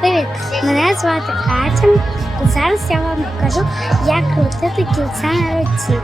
Привіт! Мене звати Катя. Зараз я вам покажу, як крутити кільце на руці.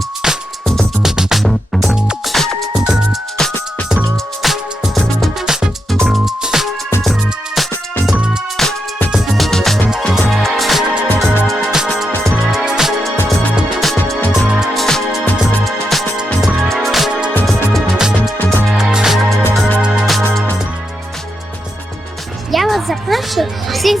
Я вас запрошую всіх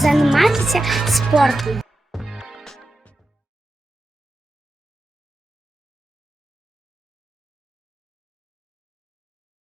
займатися спортом.